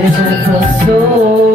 pretended for so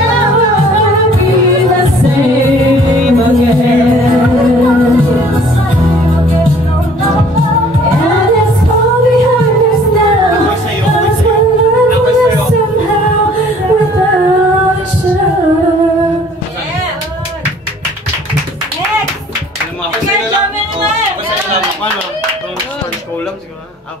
연락주기만 아